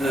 e,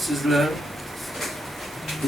sizler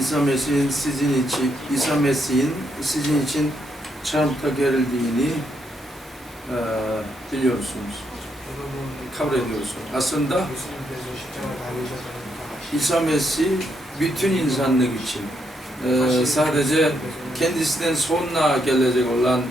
İsa Mesih'in sizin için İsa Mesih'in sizin için çarmıhta gerildiğini e, biliyorsunuz. Kabul ediyorsunuz. Aslında İsa Mesih bütün insanlık için e, sadece kendisinden sonra gelecek olan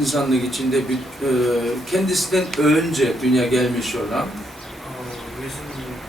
insanlık içinde bir, e, kendisinden önce dünya gelmiş olan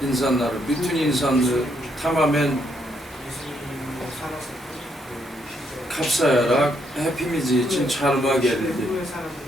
insanları, bütün insanlığı tamamen kapsayarak hepimiz için çarmıha gerildi.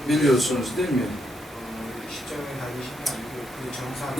Biliyorsunuz değil mi?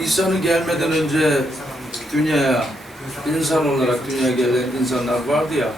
İsa'nın gelmeden önce dünyaya, insan olarak dünyaya gelen insanlar vardı ya,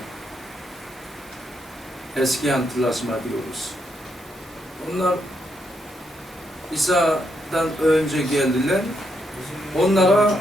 eski antlaşma diyoruz. Bunlar İsa'dan önce geldiler. Onlara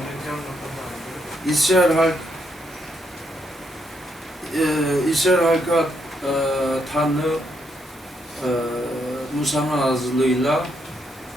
İsrail halk e, İsrail halka e, Tanrı e, Musa'nın aracılığıyla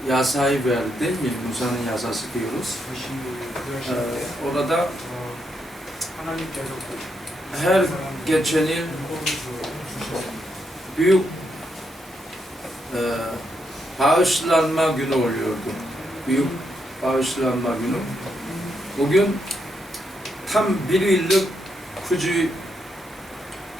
yasayı verdi değil mi? Musa'nın yasası diyoruz. Ee, orada her geçenin büyük e, bağışlanma günü oluyordu. Büyük bağışlanma günü. Bugün tam bir yıllık kucuyu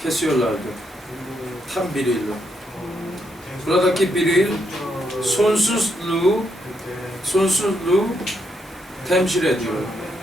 kesiyorlardı. Tam bir yıllık. Buradaki bir yıl sonsuzluğu, sonsuzluğu temsil ediyor,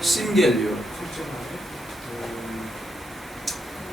simgeliyor.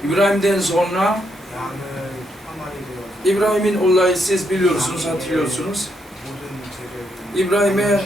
İbrahim'den sonra İbrahim'in olayı siz biliyorsunuz, hatırlıyorsunuz. İbrahim'e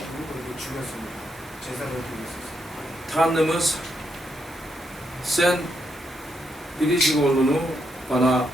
Tanrımız sen biricik oğlunu bana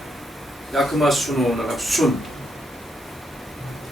yakıma sun olarak sun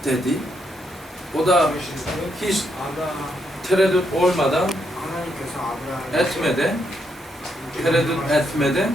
dedi. O da hiç tereddüt olmadan, etmeden, tereddüt etmeden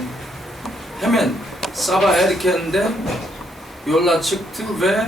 hemen sabah erkenden yola çıktı ve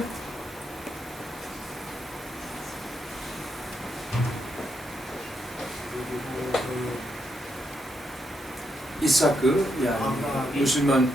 İshak'ı yani Müslüman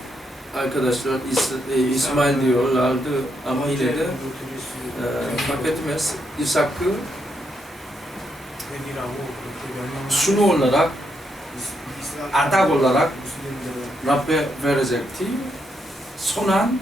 arkadaşlar İs- e, İsmail diyorlardı ama yine de e, fark etmez. İshak'ı sunu olarak adak olarak Rabbe verecekti. Son an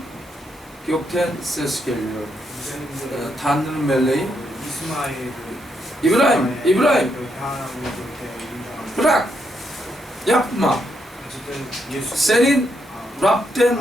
gökten ses geliyor. E, Tanrı'nın meleği İbrahim, İbrahim bırak yapma. Senin Rab'den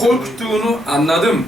korktuğunu anladım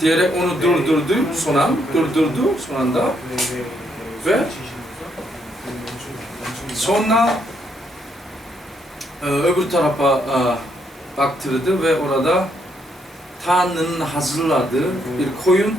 diyerek onu durdurdu son an, durdurdu son anda ve sonra e, öbür tarafa e, baktırdı ve orada Tanrı'nın hazırladığı bir koyun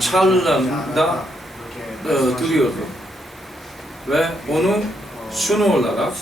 çalılarında e, duruyordu. Ve onu sunu olarak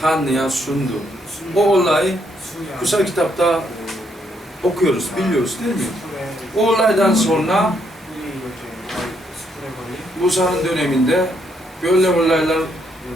Tanrı'ya sundu. O olayı kutsal kitapta okuyoruz, biliyoruz değil mi? O olaydan sonra Musa'nın döneminde böyle olaylar e,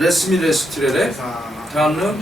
resmileştirerek Tanrı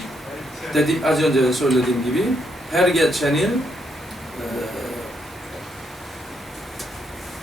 dedim az önce söylediğim gibi her geçen yıl e,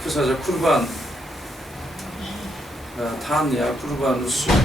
kısaca kurban e, Tanrı'ya kurbanı sun, e,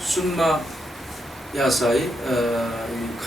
sunma yasağı, e,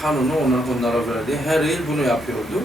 kanunu ona, onlara verdi. Her yıl bunu yapıyordu.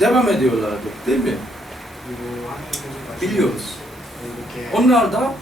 Devam ediyorlardı değil mi? Biliyoruz. Onlar da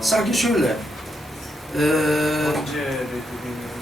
sanki şöyle, e,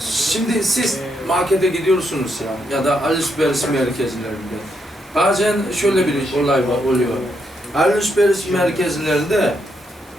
şimdi siz markete gidiyorsunuz ya ya da alışveriş merkezlerinde. Bazen şöyle bir olay var, oluyor. Alışveriş merkezlerinde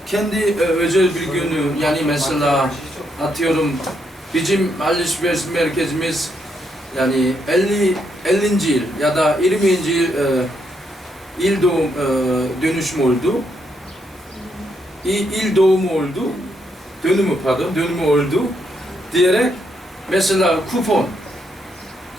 kendi e, özel bir günü yani mesela atıyorum bizim alışveriş merkezimiz yani 50 50. yıl ya da 20. yıl e, il doğum e, dönüşüm oldu il doğumu oldu, dönümü pardon, dönümü oldu diyerek mesela kupon,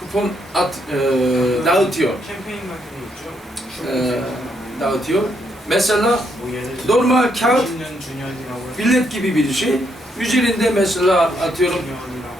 kupon at, e, dağıtıyor. E, dağıtıyor. Mesela normal kağıt bilet gibi bir şey. Üzerinde mesela atıyorum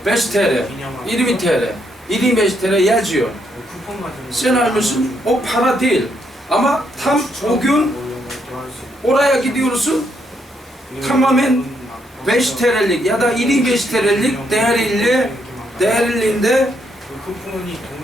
5 TL, 20 TL, 25 TL yazıyor. Sen almışsın, o para değil. Ama tam o gün oraya gidiyorsun, tamamen 5 TL'lik ya da 25 TL'lik değerli değerliğinde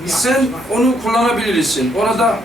sen onu kullanabilirsin. Orada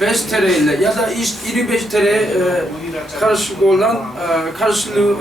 5 TL ile ya da işte 25 TL e, karşılık olan e, karşılığı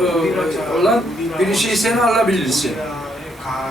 e, olan bir şey sen alabilirsin.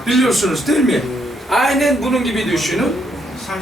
Biliyorsunuz değil mi? Aynen bunun gibi düşünün.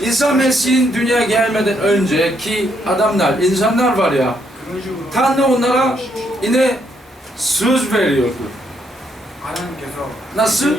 İsa Mesih'in dünya gelmeden önceki adamlar, insanlar var ya, Tanrı onlara yine söz veriyordu. Nasıl?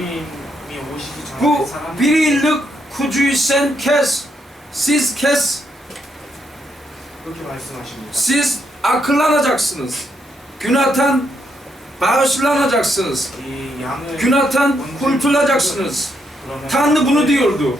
Bu bir yıllık kucuyu sen kes, siz kes. Siz akıllanacaksınız. Günahtan bağışlanacaksınız. Günahtan kurtulacaksınız. Tanrı bunu diyordu.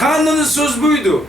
Tanrı'nın söz buydu.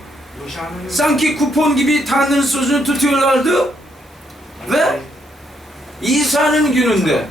Sanki kupon gibi Tanrı'nın sözünü tutuyorlardı ve İsa'nın gününde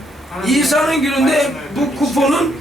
İsa'nın gününde bu kuponun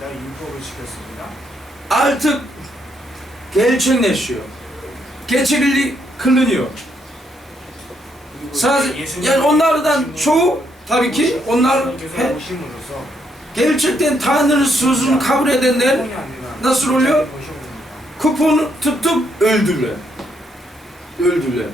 artık gerçekleşiyor. Geçerli kılınıyor. Sadece, yani onlardan çoğu tabii ki onlar he, gerçekten Tanrı'nın sözünü kabul edenler nasıl oluyor? Kuponu tutup öldürüyor. Öldürüyor.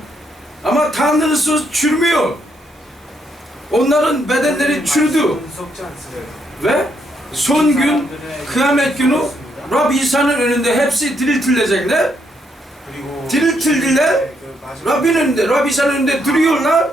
Ama Tanrı'nın söz çürmüyor. Onların bedenleri çürüdü. Ve son gün, kıyamet günü Rab İsa'nın önünde hepsi diriltilecekler. Diriltildiler. Rabbin önünde, Rab İsa'nın önünde duruyorlar.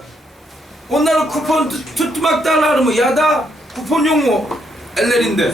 Onları kupon tut tutmaktalar mı ya da kupon yok mu ellerinde?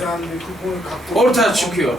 Ortaya çıkıyor.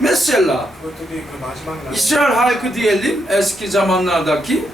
Mesela İsrail halkı diyelim eski zamanlardaki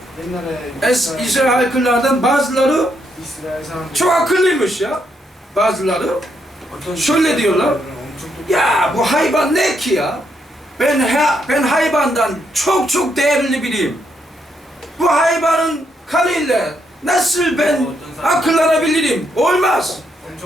es İsrail halklardan bazıları çok akıllıymış ya bazıları. Şöyle diyorlar. Ya bu hayvan ne ki ya? Ben ha, ben hayvandan çok çok değerli biriyim. Bu hayvanın kanıyla nasıl ben akıllanabilirim? Olmaz.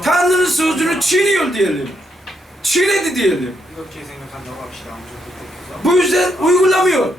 Tanrı'nın sözünü çiğniyor diyelim. Çiğnedi diyelim. Bu yüzden uygulamıyor.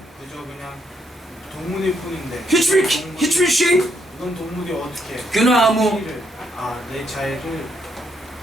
Hiçbir hiçbir şey 이건 동물이 어떻게 günahımı 피를 아내 자해를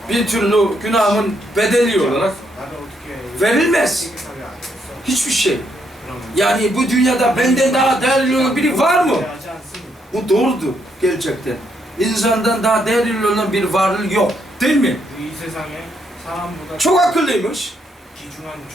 bir türlü günahımın bedeli olarak 나를 어떻게 verilmez. 생각하게 안 했어? Hiçbir şey. 그러면 Yani bu dünyada benden daha değerli olan biri var mı? 하지 않습니다. Bu doğrudur gerçekten. İnsandan daha değerli olan bir varlık yok. Değil mi? 이 세상에 사람보다 Çok akıllıymış.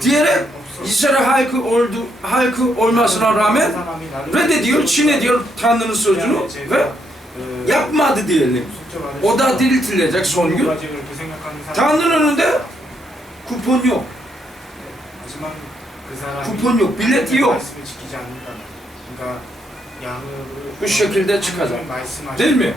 Diğeri İsrail halkı, oldu, halkı olmasına rağmen reddediyor, çiğnediyor Tanrı'nın sözünü ve yapmadı diyelim. O da diriltilecek son gün. Tanrı'nın önünde kupon yok. Kupon yok, bilet yok. Bu şekilde çıkacak. Değil mi?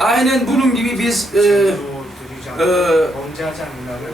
Aynen bunun gibi biz e, e,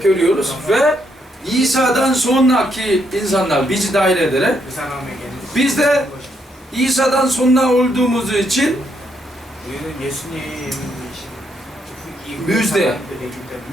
görüyoruz ve İsa'dan sonraki insanlar bizi dahil ederek biz de İsa'dan sonra olduğumuz için müjde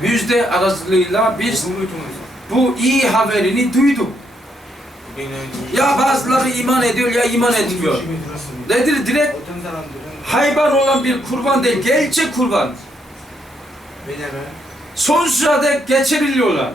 müjde aracılığıyla biz bu iyi haberini duyduk. Ya bazıları iman ediyor ya iman etmiyor. Nedir direkt hayvan olan bir kurban değil, gerçek kurban. Sonsuza dek geçiriliyorlar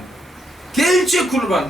gerçek kurban.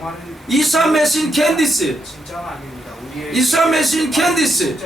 İsa Mesih'in kendisi. İsa Mesih'in kendisi.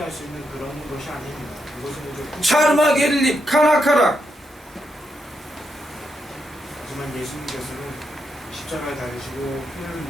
Çarma gerilip kara kara.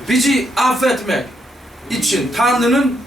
Bizi affetmek için Tanrı'nın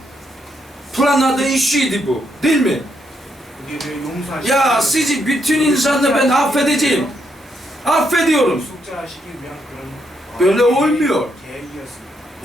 planladığı işiydi bu. Değil mi? Ya sizi bütün insanları ben affedeceğim. Affediyorum. Böyle olmuyor.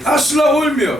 Asla olmuyor.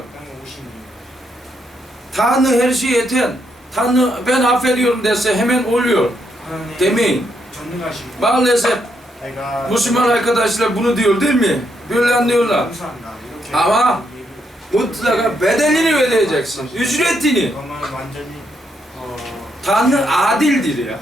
Tanrı her şey yeten. Tanrı ben affediyorum dese hemen oluyor. Demeyin. Maalesef Müslüman arkadaşlar bunu diyor değil mi? Böyle anlıyorlar. Ama mutlaka bedelini ödeyeceksin. Ücretini. Tanrı adildir ya.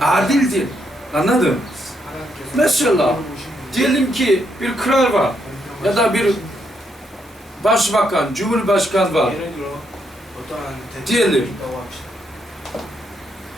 Adildir. Anladın? Mesela diyelim ki bir kral var ya da bir başbakan, cumhurbaşkan var. Diyelim.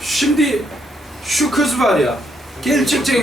Şimdi şu kız var ya gerçekten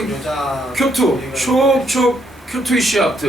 kötü, çok çok kötü iş yaptı.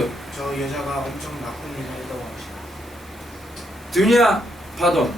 Dünya, pardon,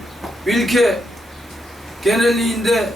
ülke genelliğinde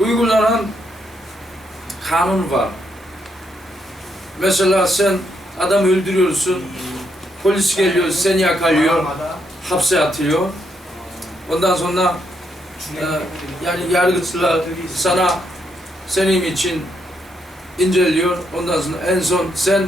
uygulanan kanun var. Mesela sen adam öldürüyorsun, polis geliyor, seni yakalıyor, hapse atıyor. Ondan sonra e, yani yargıçlar sana senin için inceliyor. Ondan sonra en son sen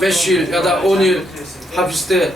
5 e, yıl ya da 10 yıl hapiste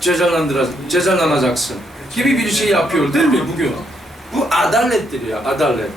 cezalandır, cezalanacaksın gibi bir şey yapıyor değil mi bugün? Bu adalettir ya, adalet.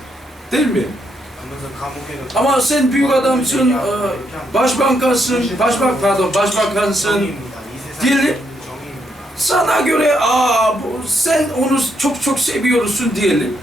Değil mi? Ama sen büyük adamsın, e, başbankansın, başbank pardon, başbakansın. Diyelim sana göre aa bu, sen onu çok çok seviyorsun diyelim.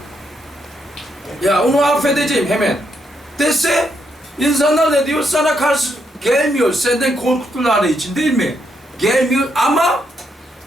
Ya onu affedeceğim hemen. Dese insanlar ne diyor sana karşı gelmiyor. Senden korktukları için değil mi? Gelmiyor ama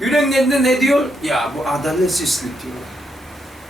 yüreklerinde ne diyor? Ya bu adaletsizlik diyor.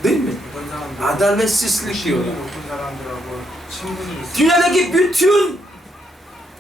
Değil mi? Adaletsizlik diyor. Dünyadaki bütün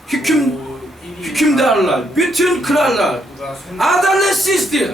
hüküm hükümdarlar, bütün krallar adaletsizdir.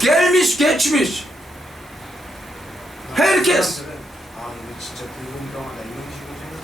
Gelmiş geçmiş. Herkes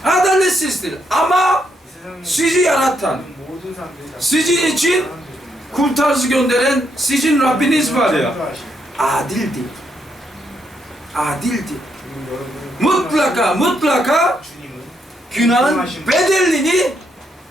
adaletsizdir. Ama sizi yaratan, sizin için kurtarıcı gönderen sizin Rabbiniz var ya. Adildir. Adildir mutlaka mutlaka günahın bedelini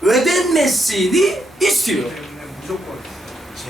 ödenmesini istiyor.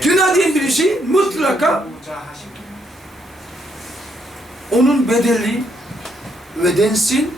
Günah diye bir şey mutlaka onun bedeli ödensin.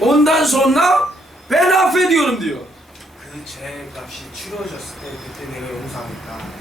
Ondan sonra ben affediyorum diyor.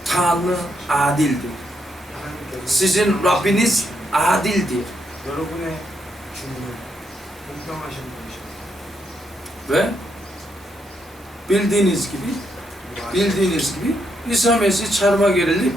Tanrı adildir. Sizin Rabbiniz adildir. Ve bildiğiniz gibi bildiğiniz gibi İsa Mesih çarma gerilip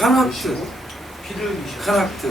kanattı. Kanattı.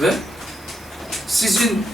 Ve sizin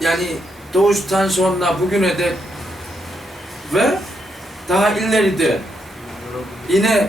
yani doğuştan sonra bugüne dek ve daha ileride yine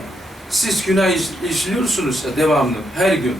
siz günah işliyorsunuz ya devamlı, her gün.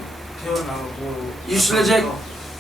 İşlenecek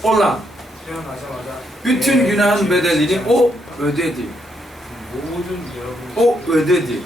olan bütün günahın bedelini o ödedi. O ödedi.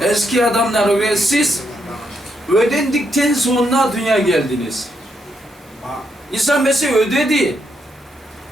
Eski adamlar öyle siz ödendikten sonra dünya geldiniz. İsa Mesih ödedi.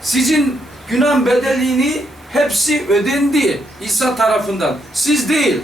Sizin günah bedelini hepsi ödendi İsa tarafından. Siz değil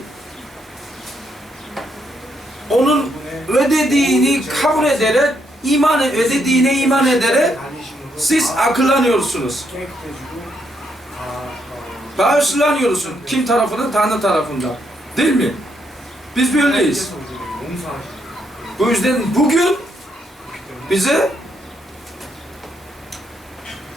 onun ödediğini kabul ederek, iman ödediğine iman ederek siz akıllanıyorsunuz. Bağışlanıyorsun. Kim tarafından? Tanrı tarafından. Değil mi? Biz böyleyiz. Bu yüzden bugün bize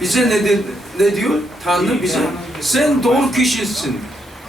bize ne, de, ne diyor? Tanrı bize sen doğru kişisin.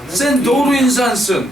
Sen doğru insansın.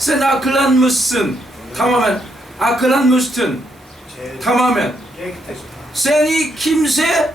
Sen akılanmışsın. Tamamen. Akılanmışsın. Tamamen. Seni kimse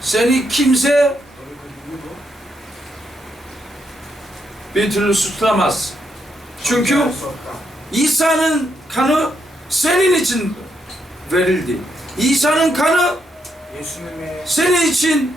seni kimse bir türlü suçlamaz. Çünkü İsa'nın kanı senin için verildi. İsa'nın kanı senin için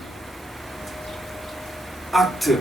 aktı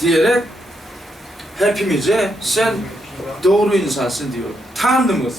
diyerek hepimize sen doğru insansın diyor. Tanrımız.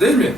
Değil mi?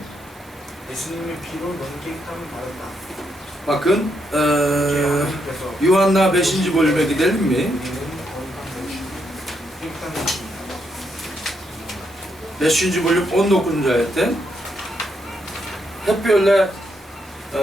Bakın ee, Yuhanna 5. bölüme gidelim mi? 5. bölüm 19. ayette hep böyle e,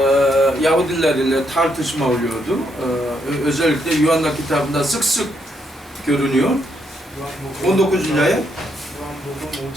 Yahudiler ile tartışma oluyordu. E, özellikle Yuhanna kitabında sık sık görünüyor. 19. ayet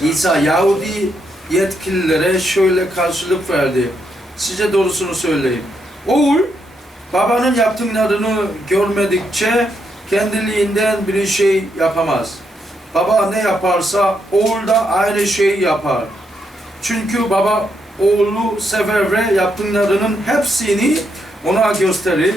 İsa Yahudi yetkililere şöyle karşılık verdi. Size doğrusunu söyleyeyim. Oğul babanın yaptıklarını görmedikçe kendiliğinden bir şey yapamaz. Baba ne yaparsa oğul da aynı şeyi yapar. Çünkü baba oğlu sever ve yaptıklarının hepsini ona gösterir.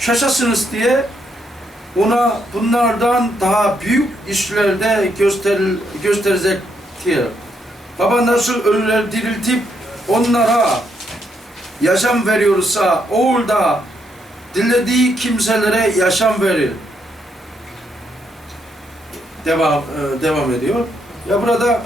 Şaşasınız diye ona bunlardan daha büyük işlerde göster gösterecektir. Baba nasıl ölüler diriltip onlara yaşam veriyorsa oğul da dilediği kimselere yaşam verir. Devam e, devam ediyor. Ya burada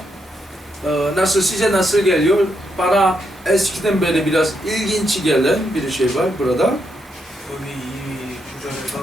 e, nasıl size nasıl geliyor? Bana eskiden beri biraz ilginç gelen bir şey var burada. Tabii iyi, güzel şey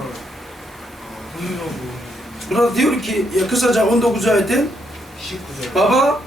Burada diyor ki ya kısaca 19 ayetin baba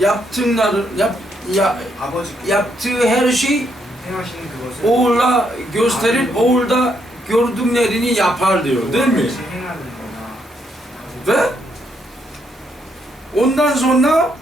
yaptığınlar yap, ya, yaptığı her şey oğula gösterir, oğul da gördüklerini yapar diyor değil mi? Ve ondan sonra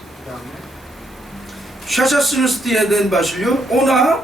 şaşasınız diyeden başlıyor. Ona,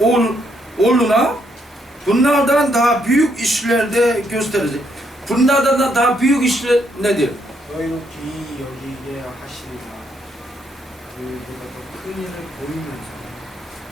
oğul, oğluna Bunlardan daha büyük işlerde gösterecek. Bunlardan da daha büyük işler nedir?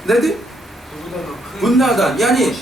Nedir? Bunlardan yani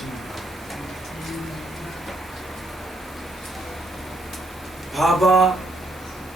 baba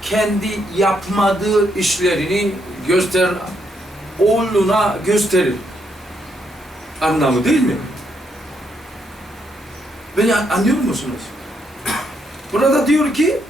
kendi yapmadığı işlerini göster oğluna gösterir. Anlamı değil mi? Beni anlıyor musunuz? Burada diyor ki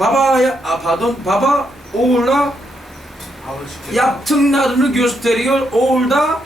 babaya pardon baba oğula yaptığınlarını gösteriyor. Oğul da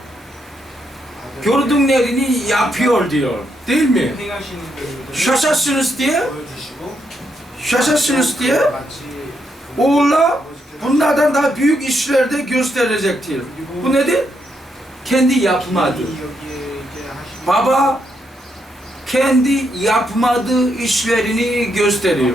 gördüklerini yapıyor diyor. Değil mi? Şaşarsınız diye şaşarsınız diye oğula bunlardan daha büyük işlerde gösterecektir. Bu nedir? Kendi yapmadır. Baba kendi yapmadığı işlerini gösteriyor.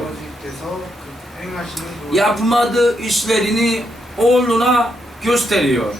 Yapmadığı işlerini oğluna gösteriyor.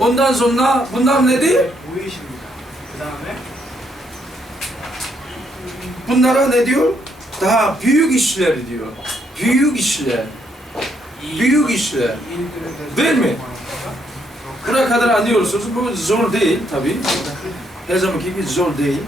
Ondan sonra bunlar nedir? Bunlara ne diyor? Daha büyük işler diyor. Büyük işler. Büyük işler. Değil mi? Buraya kadar anlıyorsunuz. Bu zor değil tabii. Her zamanki gibi zor değil.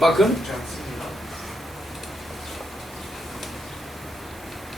Bakın.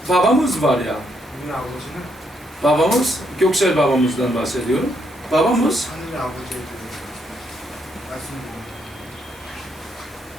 Babamız var ya. Babamız, Göksel babamızdan bahsediyorum. Babamız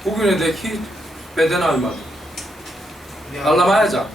bugüne dek hiç beden almadı. Anlamayacak.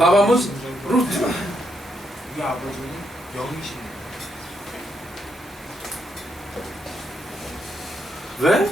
Babamız Rus. Ve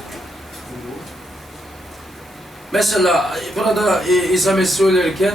mesela e, burada e, İsa Mesih söylerken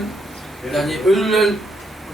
yani ölüler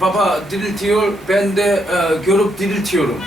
baba diriltiyor, ben de e, görüp diriltiyorum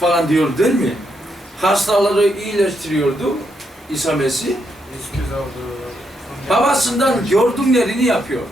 falan diyor değil mi? Hastaları iyileştiriyordu İsa Mesih. Babasından gördüklerini yapıyor.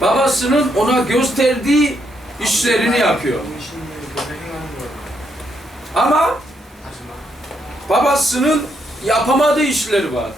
Babasının ona gösterdiği işlerini yapıyor. Ama babasının yapamadığı işleri var.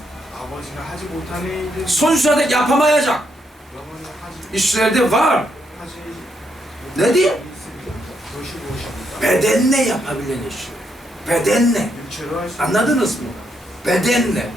Sonuçta da yapamayacak. İşlerde var. Ne diyor? Bedenle yapabilen işi. Bedenle. Anladınız mı? Bedenle.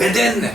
Bedenle.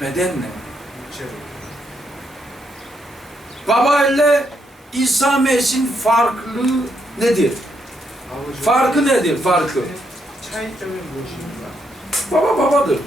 Bedenle. Baba ile İsa Mesih'in farklı nedir? Farkı nedir farkı? Baba babadır.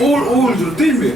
Oğul oğuldur değil mi?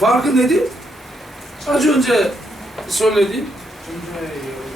Farkı nedir? Az önce söyledim.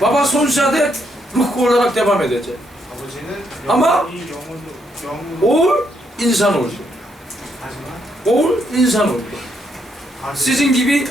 Baba sonsuza dek ruh olarak devam edecek. Ama oğul insan olacak. Oğul insan olacak. Sizin gibi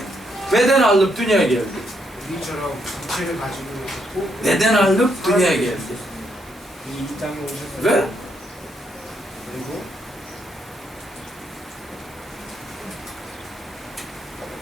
beden alıp dünyaya geldi. Beden ayrılıp dünyaya geldi. Ve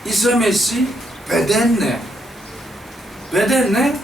İsa Mesih bedenle bedenle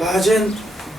bazen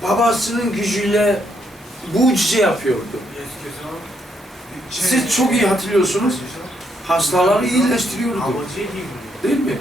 babasının gücüyle mucize yapıyordu. Siz çok iyi hatırlıyorsunuz. Hastaları iyileştiriyordu. Değil mi?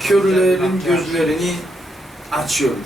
Körlerin gözlerini açıyordu.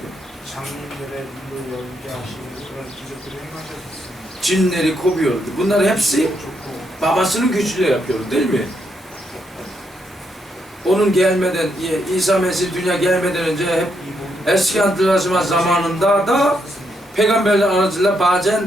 Cinleri kovuyordu. Bunlar hepsi babasının gücüyle yapıyordu değil mi? Onun gelmeden, İsa Mesih dünya gelmeden önce hep eski antlaşma zamanında da peygamberler aracılığıyla bazen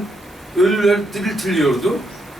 ölüler diriltiliyordu.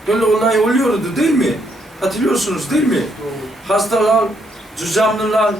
Böyle olay oluyordu değil mi? Hatırlıyorsunuz değil mi? Hastalar, düzenliler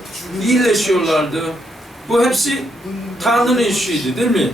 iyileşiyorlardı. Bu hepsi Tanrı'nın işiydi değil mi?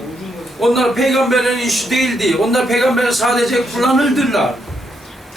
Onlar peygamberin işi değildi. Onlar peygamber sadece kullanıldılar.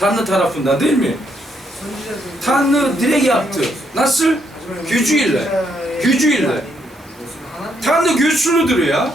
Tanrı tarafından değil mi? Tanrı direkt yaptı. Nasıl? Gücüyle. Gücüyle. Tanrı güçlüdür ya.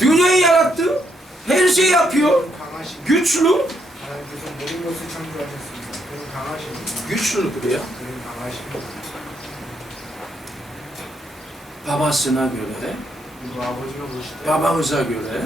Dünyayı yarattı. Her şeyi yapıyor. Güçlü. Güçlüdür ya babasına göre, babamıza göre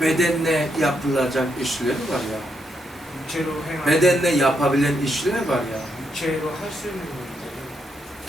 bedenle yapılacak işleri var ya. Bedenle yapabilen işleri var ya.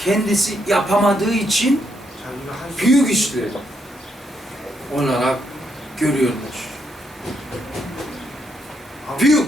Kendisi yapamadığı için büyük işleri olarak görüyormuş. Büyük.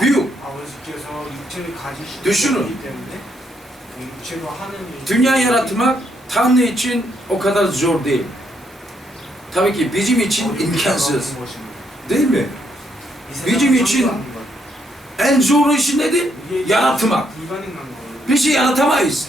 Büyük. Düşünün. Dünya yaratmak Tanrı için o kadar zor değil. Tabii ki bizim için imkansız. Değil mi? Bizim için en zor iş nedir? Yaratmak. Bir şey yaratamayız.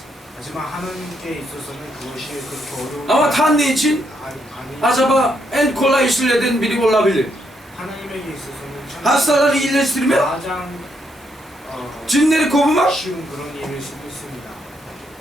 Ama Tanrı için acaba en kolay işlerden biri olabilir. Hastaları iyileştirmek, cinleri kovmak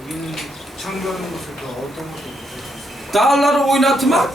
쉬운 그런 일을 쓰고 있습니다. 우리는 창조하는 것을 더 어떤 것도 못하지 않습니다. dağları oynatmak,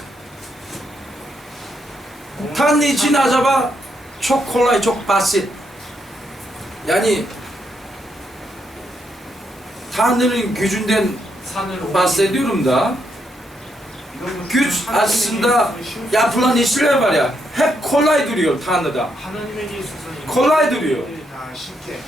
Tanrı için acaba çok kolay, çok basit. Yani Tanrı'nın gücünden 산을 bahsediyorum da 이런 것들은 güç 하나님에게 aslında 있어서는 쉬운 yapılan işler var ya hep kolay duruyor Tanrı'da. 하나님에게 있어서는 kolay duruyor. 다 쉽게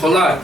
kolay.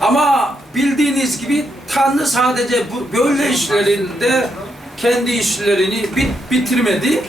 Ama bildiğiniz gibi Tanrı sadece bu böyle işlerinde kendi işlerini bit bitirmedi.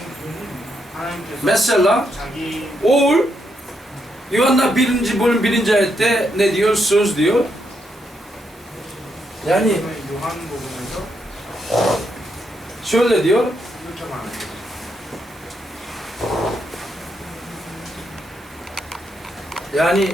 Mesela oğul Yuhanna birinci bölüm birinci ayette ne diyor? Söz diyor. Yani şöyle diyor. Yani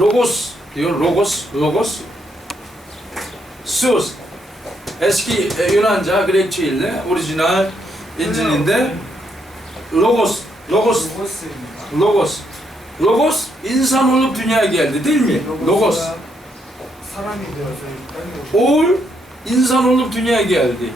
Logos diyor. Logos, logos. Söz. Eski e, Yunanca, Grekçe ile orijinal İncil'inde logos, logos, logos. Logos insan olup dünyaya geldi değil mi? Logos. Oğul insan olup dünyaya geldi.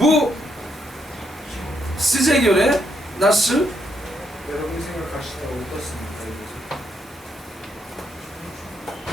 Bu size göre nasıl?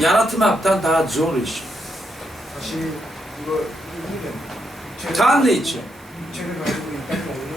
yaratmaktan daha zor iş. Tanrı için.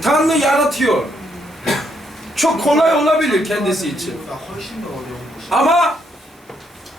Tanrı yaratıyor. Çok kolay olabilir kendisi için. Ama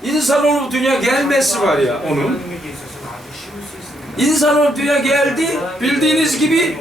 insan insanoğlu dünya gelmesi var ya onun. İnsanoğlu dünya geldi, bildiğiniz gibi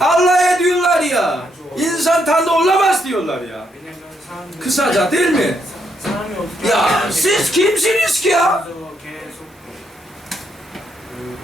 Allah'a diyorlar ya. İnsan Tanrı olamaz diyorlar ya. Kısaca değil mi? Ya siz kimsiniz ki ya?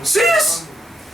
Siz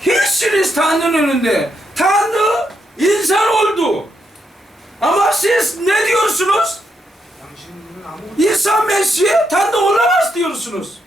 hiçsiniz Tanrı'nın önünde. Tanrı insan oldu. Ama siz ne diyorsunuz? İnsan Mesih'e Tanrı olamaz diyorsunuz.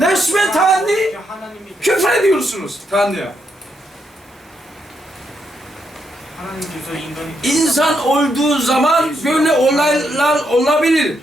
Neşme Tanrı küfür ediyorsunuz Tanrı'ya. İnsan olduğu zaman böyle olaylar olabilir.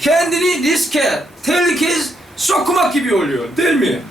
Kendini riske, tehlikeye sokmak gibi oluyor değil mi?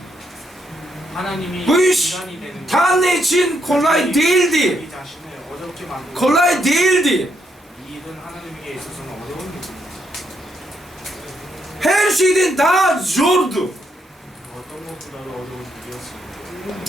Bu iş Tanrı için kolay değildi. Kolay değildi. Her şeyden daha zordu.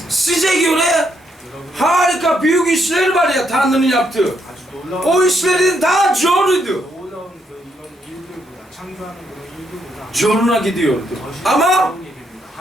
Size göre Harika büyük işler var ya Tanrı'nın yaptığı. O işlerin daha zoruydu. Zoruna gidiyordu. Ama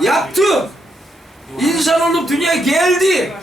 yaptı. İnsan olup dünyaya geldi.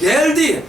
Geldi.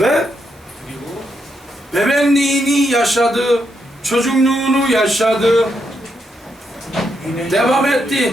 Ve bebenliğini yaşadı, çocukluğunu yaşadı, devam etti.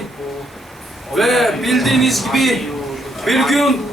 Ve bildiğiniz gibi bir gün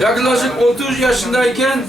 yaklaşık 30 yaşındayken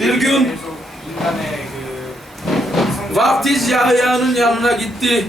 bir gün Vaftiz Yahya'nın yanına gitti.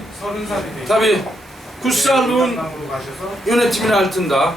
Tabi kutsallığın yönetimin altında.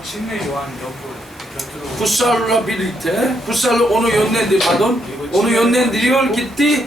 Kutsallığla birlikte, kutsallı onu yönlendir, pardon, onu yönlendiriyor, gitti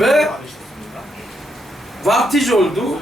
ve vaftiz oldu.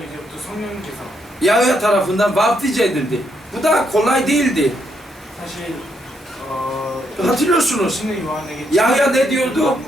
Yahya tarafından vaftice edildi. Bu da kolay değildi. Saşil, aa, Hatırlıyorsunuz. Yahya ne diyordu?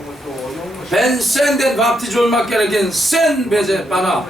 Ben senden vaftiz olmak gereken sen bezer bana.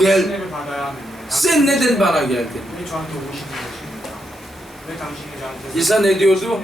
Gel. Sen neden bana geldin? İsa ne diyordu?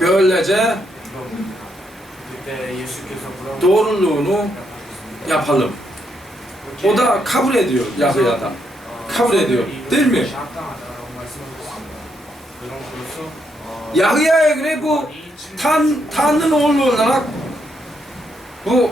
Böylece doğruluğunu yapalım. O da kabul ediyor Yahya'dan. Kabul ediyor. Değil mi? Yahya'ya göre bu Tan, Tanrı'nın oğlu olarak bu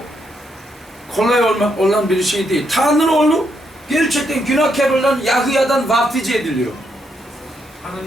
kolay olma, olan bir şey değil. Tanrı'nın oğlu gerçekten günahkar olan Yahya'dan vaftiz ediliyor.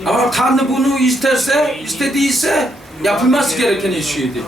Ama Tanrı bunu isterse, istediyse yapılması gereken işiydi.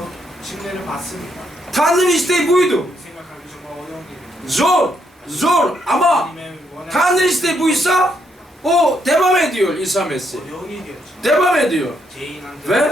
Tanrı'nın isteği buydu. Zor zor ama kardeşte buysa o devam ediyor İsa Mesih. Devam ediyor. Ve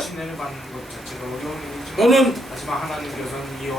onun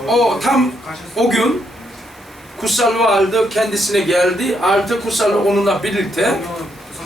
o tam o gün kutsal valide kendisine geldi. Artı kutsal onunla birlikte.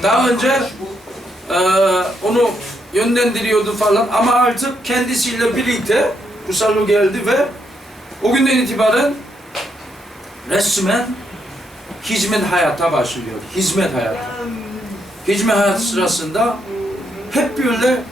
Daha önce e, onu yönlendiriyordu falan. Ama artık kendisiyle birlikte kutsal geldi ve o günden itibaren resmen hizmet hayata başlıyor. Hizmet hayatı. Hizmet hayat sırasında hep böyle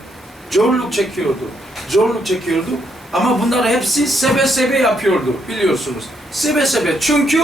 zorluk çekiyordu. Zorluk çekiyordu. Ama bunlar hepsi sebe sebe yapıyordu biliyorsunuz. Sebe sebe. Çünkü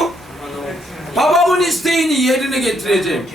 babamın isteğini yerine getireceğim.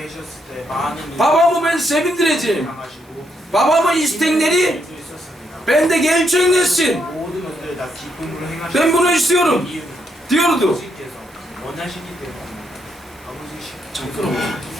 Babamı ben sevindireceğim. Babamın istenleri bende gerçekleşsin. Ben bunu istiyorum diyordu. 좀 끌어보세요.